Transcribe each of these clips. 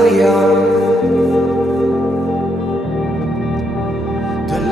De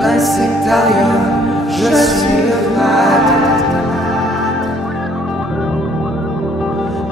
l'insectariat, je suis le malade.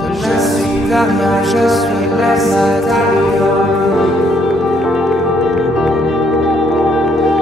De l'insectariat, je suis l'insectariat.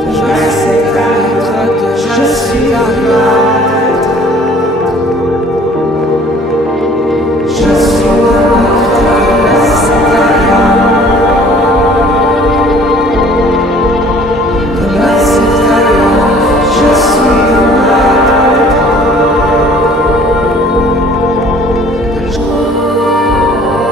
De l'insectariat, je suis l'insectariat.